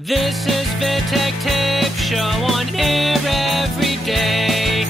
This is Vittek Tape Show on air every day.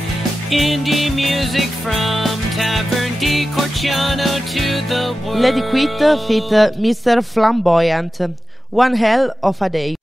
Indie music from Tavern di Corciano to the world. Lady Queet fit Mr. Flamboyant. One hell of a day.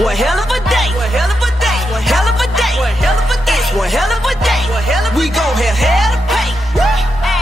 One hell of a day, one hell of a day, one hell of a day, one hell of a day, it's one hell of a day, one hell of we gon' have hell to pay.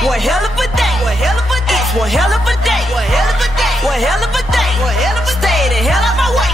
One hell of a day, one hell of a day, it's one hell of a day, one hell of a day, one hell of a day, one hell of a stay the hell out my way.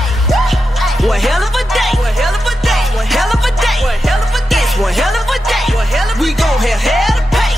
One hell of a day, one hell of a day, one hell of a day, one hell of a day, it's one hell of a day, one hell of we gon' have hell to pay.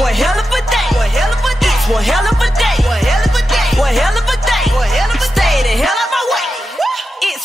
One hell of a day, one hell of a day, it's one hell of a day,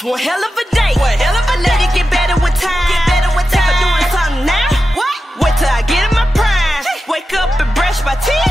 one hell of a day, one hell of a day. let it get better with time. Get better with time. I'm doing something now, what? Wait till I get in my prime. Wake up and brush. My teeth.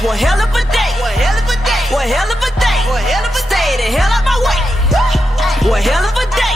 Day. One hell of a day. One hell of a day. One hell of a day. One hell of a stay the hell out my way. One hell of a day.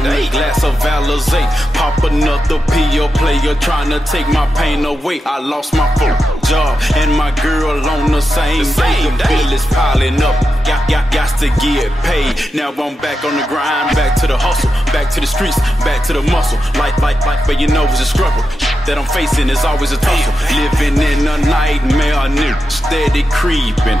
I'm on a glass of Alizé. Pop another PO player trying to take my pain away. I lost my full job and my girl on the same day. The bill is piling up. Got, got, got to get paid. Now I'm back on the grind, back to the hustle, back to the streets, back to the muscle. Like, like, like, but you know it's a struggle. That I'm facing is always a tussle. Living in a nightmare, new steady creeping.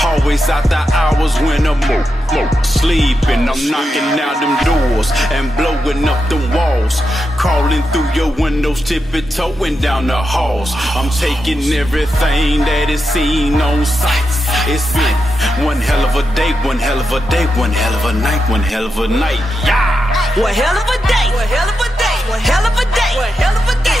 Always out the hours when I'm mo, mo, sleeping. I'm knocking out them doors and blowing up them walls. Crawling through your windows, tippy toeing down the halls. I'm taking everything that is seen on sight. It's been one hell of a day, one hell of a day, one hell of a night, one hell of a night. Yeah! One hell of a day. One hell of a day. One hell of a day. One hell of a day.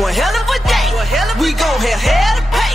One hell of a day. One hell of we gon' have hell to pay.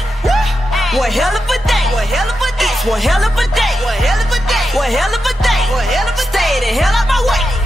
One hell of a day. One hell of a day. One hell of a day. One hell of a day. One hell of a day. One hell of a stay the hell out my way.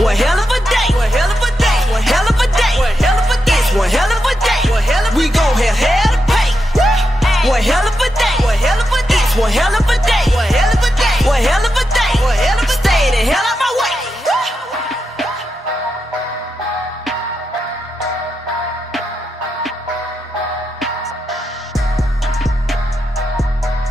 One hell of a day. One hell of a day. One hell of a day. One hell of a day. One hell of a day. One hell of we gon' have hell to pay. One hell of a day. One hell of a day. One hell of a day. One hell of a day. One hell of a day. One hell of a stay the hell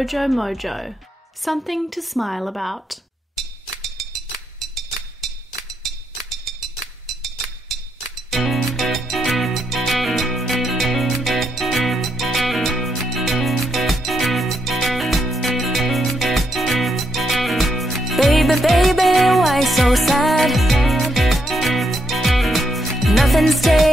Sojo Mojo. Something to smile about.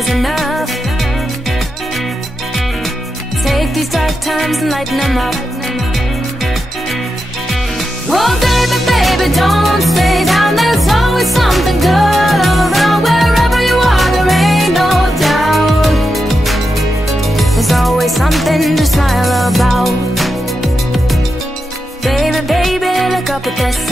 Is enough. Take these dark times and lighten them up.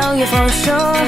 Tell you for sure.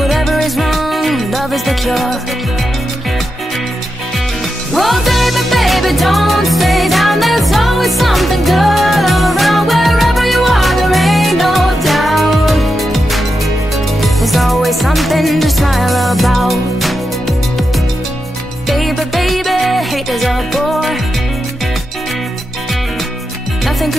Whatever is wrong, love is the cure.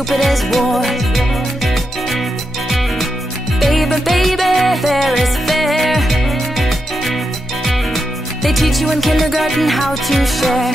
Stupid as war. Baby, baby, fair is fair. They teach you in kindergarten how to share.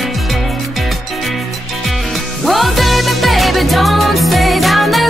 Oh, baby, baby, don't stay down. There's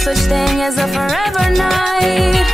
such thing as a forever night.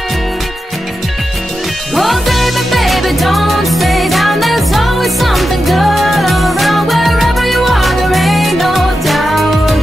Oh, baby, baby, don't stay down. There's always something good around. Wherever you are, there ain't no doubt.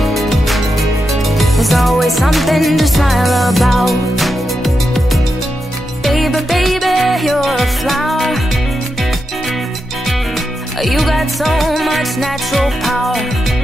There's always something to smile about. Baby, baby, you're a flower. You got so much natural power.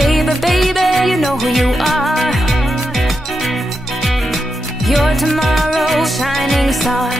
Baby, baby, you know who you are. You're tomorrow's shining star.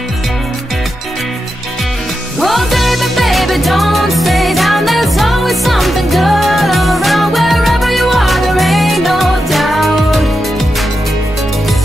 Oh, baby, baby, don't stay down. There's always something good around. Wherever you are, there ain't no doubt.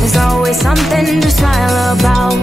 There's always something to smile about.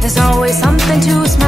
There's always something to smile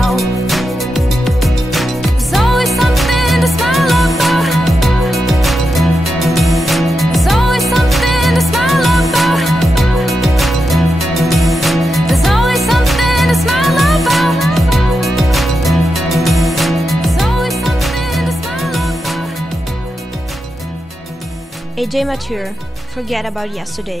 Ajay Mathur, forget about yesterday.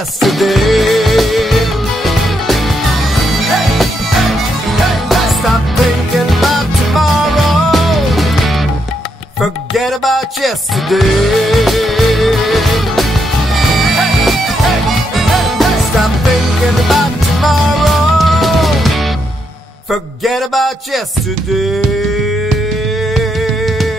Yesterday.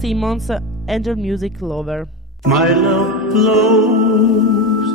Simmons, Angel Music Lover. My love flows,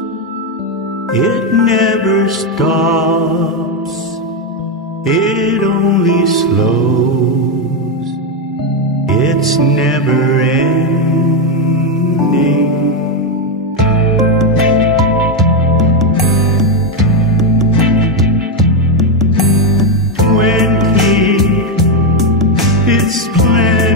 it never stops, it only slows, it's never ending.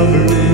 Lover.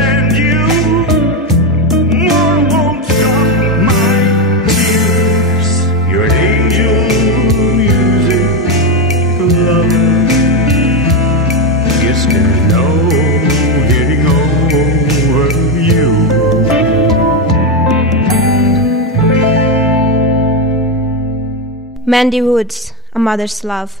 Mandy Woods, A Mother's Love.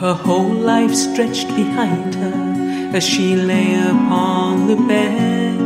Her whole life stretched behind her as she lay upon the bed.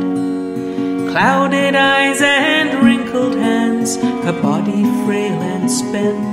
Clouded eyes and wrinkled hands, her body frail and spent.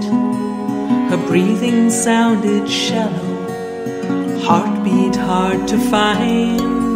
Breathing sounded shallow, heartbeat hard to find.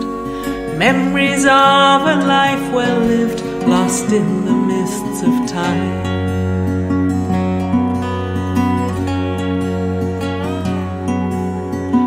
Memories of a life well lived, lost in the mists of time.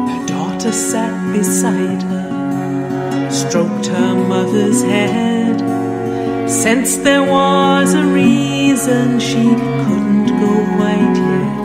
Her daughter sat beside her, stroked her mother's head, sensed there was a reason she couldn't go quite yet.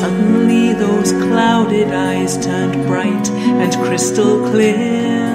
Suddenly those clouded eyes turned bright and crystal clear,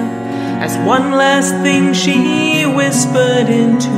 as one last thing she whispered into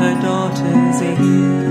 her daughter's ear.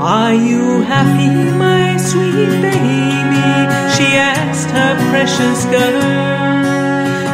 Are you happy, my sweet baby? she asked her precious girl.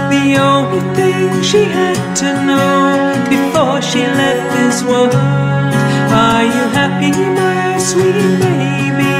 The only thing she had to know before she left this world. Are you happy, my sweet baby?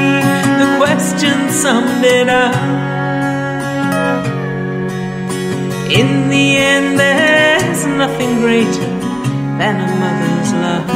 The question summed it up. In the end, there's nothing greater than a mother's love.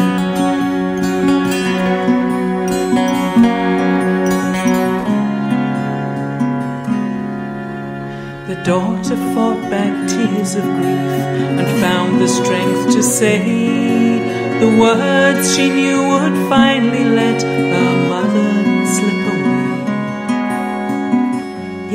The daughter fought back tears of grief and found the strength to say the words she knew would finally let her mother slip away.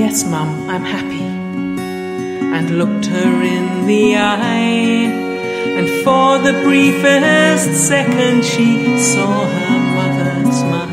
Yes, Mum, I'm happy. And looked her in the eye, and for the briefest second she saw her mother smile.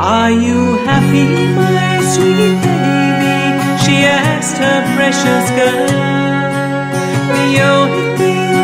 Are you happy, my sweet baby? She asked her precious girl. The only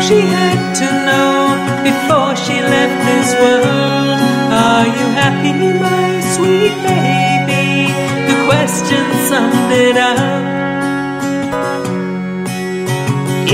she had to know before she left this world. Are you happy, my sweet baby? The question summed it up.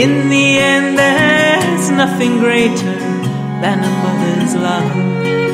In the end, there's nothing greater than a mother's love.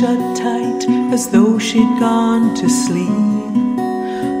Shut tight as though she'd gone to sleep.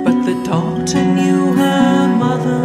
But the daughter knew her mother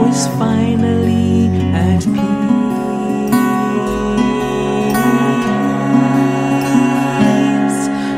was finally at peace.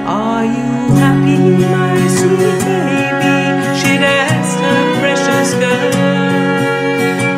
Are you happy, my sweet baby? She'd asked her precious girl.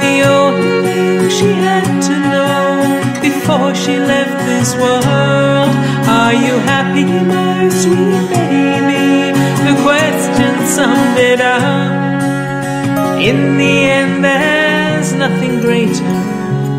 The only thing she had to know before she left this world. Are you happy, my sweet baby? The question summed it up. In the end, there's nothing greater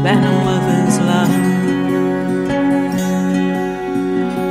than a mother's love.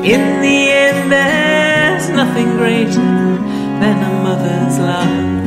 In the end, there's nothing greater than a mother's love.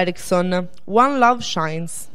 Ericsson, One Love Shines.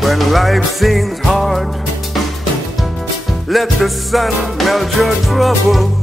When life seems hard, let the sun melt your troubles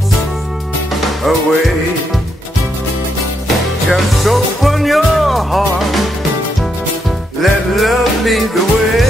away. Just open your heart, let love lead the way.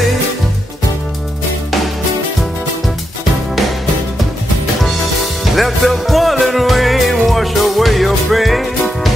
Let the falling rain wash away your pain,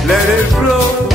let it flow.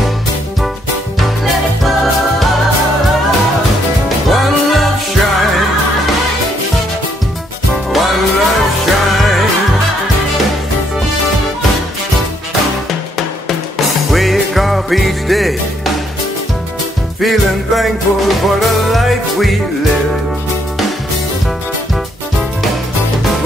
Thankful for the life we live.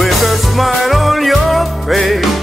With a smile on your face,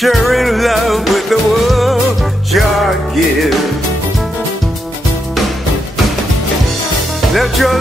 sharing love with the world, God gives. Let your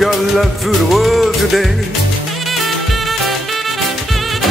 Your love through the world today.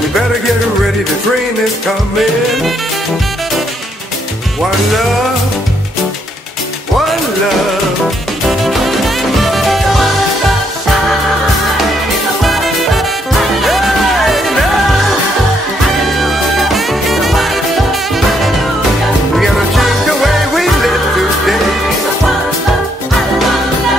We better get ready, the train is coming. One love, one love.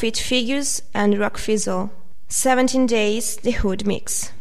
Ronnue, Fit Figuz, and Roc Phizzle. 17 Days, The Hood Mix.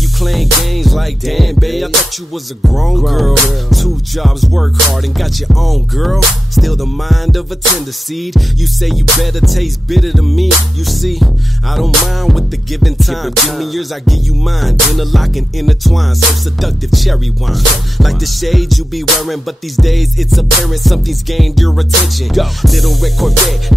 You playing games like damn, babe. Thought you was a grown, girl. Two jobs, work hard, and got your own girl. Still the mind of a tender seed. You say you better taste bitter than me. You see, I don't mind with the given time. Give me yours, I give you mine. Interlock and intertwine. So seductive, cherry wine. Like the shades you be wearing, but these days it's apparent something's gained your attention. Little red Corvette,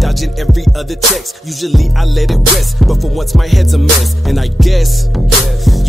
dodging every other text. Usually I let it rest, but for once my head's a mess. And I guess,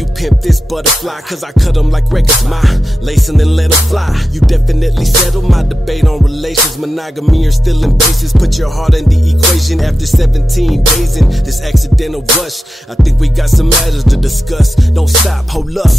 you pimp this butterfly, cause I cut them like records. My lacing and let them fly. You definitely settle my debate on relations, monogamy or still in bases. Put your heart in the equation after 17 days in this accidental rush. I think we got some matters to discuss. Don't stop, hold up.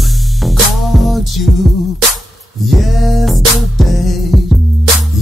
called you yesterday.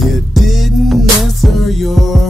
You didn't answer your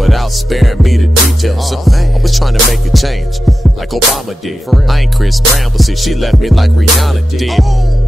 without sparing me the details. So I was trying to make a change, like Obama did. I ain't Chris Brown, but see, she left me like Rihanna did.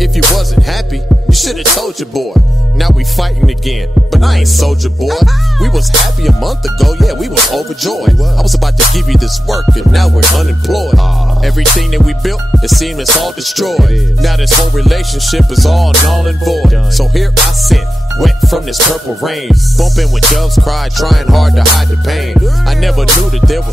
If you wasn't happy, you should have told your boy. Now we fighting again, but I ain't soldier boy. We was happy a month ago, yeah, we was overjoyed. I was about to give you this work, and now we're unemployed. Everything that we built, it seems it's all destroyed. Now this whole relationship is all null and void. So here I sit, wet from this purple rain, bumping when doves cry, trying hard to hide the pain. I never knew that there were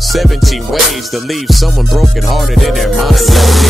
17 ways to leave someone broken hearted in their mind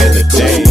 end of the day.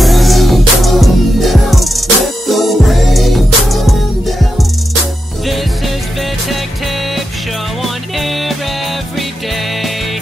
This is Vittek Tape Show on air every day.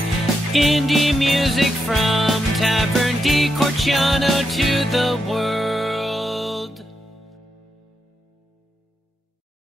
Indie music from Tavern di Corciano to the world.